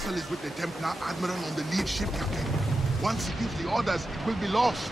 castle is with the Templar Admiral on the lead ship, Captain. Once he gives the orders, it will be lost.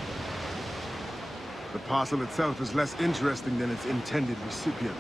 The parcel itself is less interesting than its intended recipient.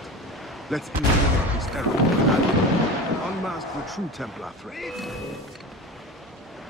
Let's eliminate this error and unmask the true Templar threat.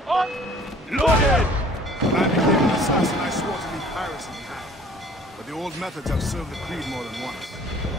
On! Loaded! When I became an assassin, I swore to leave Paris piracy behind. But the old methods have served the creed more than once.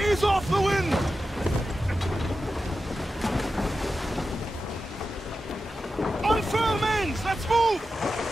Ease off the wind! Unfurl mains! Let's move!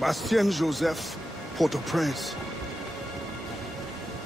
Bastienne Josèphe, Port-au-Prince.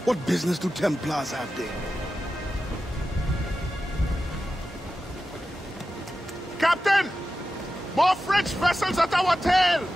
What business do Templars have there? Captain! More French vessels at our tail!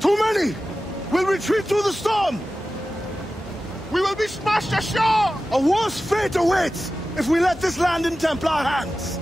Too many! We'll retreat through the storm! We will be smashed ashore! A worse fate awaits if we let this land in Templar hands!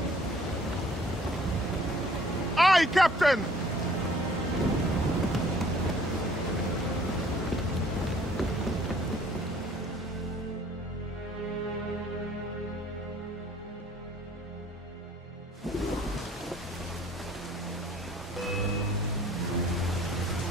Aye, Captain!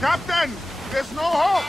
Captain! There's no hope!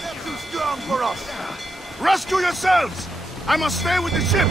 They're too strong for us. Rescue yourselves! I must stay with the ship!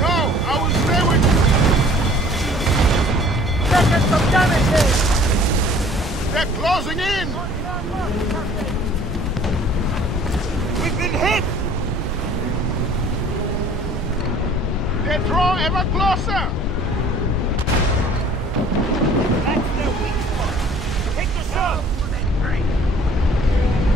No, I will stay with you! Taking some damage here. They're closing in! We've been hit. They draw ever closer!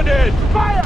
Loaded! Fire!